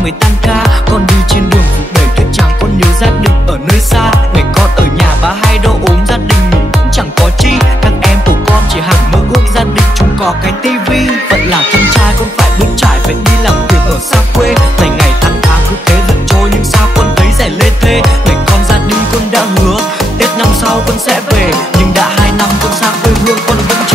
năm mới tan ca. Con đi trên đường phủ đầy tuyết trắng, con nhớ gia đình ở nơi xa. Ngày con ở nhà ba hai đâu ốm gia đình, mình cũng chẳng có chi. Các em của con chỉ hằng mơ ước gia đình chúng có cái tivi. Vẫn là con trai con phải bước trải phải đi làm việc ở xa quê. Ngày ngày tháng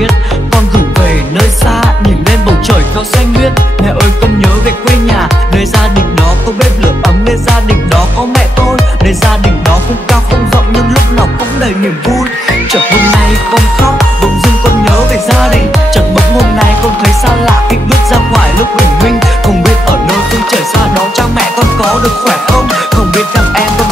viết con gửi về nơi xa, nhìn lên bầu trời cao xanh biếc mẹ ơi, con nhớ về quê nhà, nơi gia đình đó có bếp lửa ấm, nơi gia đình đó có mẹ tôi. Nơi gia đình đó không cao không rộng, nhưng lúc nào cũng đầy niềm vui. Chợt hôm nay con khóc, bỗng dưng con nhớ về gia đình. Chợt bỗng hôm nay con thấy xa lạ khi bước ra ngoài lúc bình minh. Không biết ở nơi phương trời xa đó cha mẹ con có được khỏe không? Không biết các em con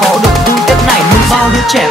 có được vui tết này như bao đứa trẻ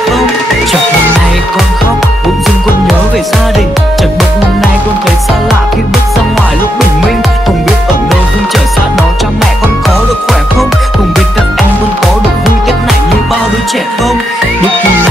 không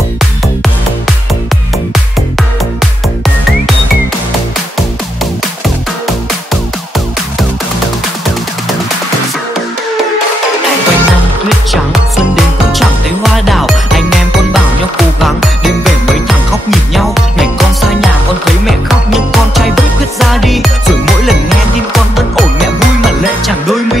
tuyết trắng xuân đến cũng chẳng thấy hoa đào. Anh em con bảo nhau cố gắng, đêm về mấy thằng khóc nhìn nhau. Ngày con xa nhà, con thấy mẹ khóc nhưng con trai vẫn quyết ra đi. Rồi mỗi lần nghe tin con vẫn ổn, mẹ vui mà lệ chẳng đôi mi.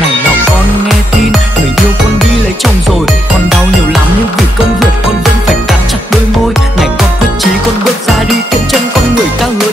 Ngày nào, con nghe tin, người yêu con đi lấy chồng rồi. Con đau nhiều lắm nhưng vì công việc con vẫn phải cắn chặt đôi môi. Ngày con quyết chí, con bước ra đi, tiễn chân con người ta hứa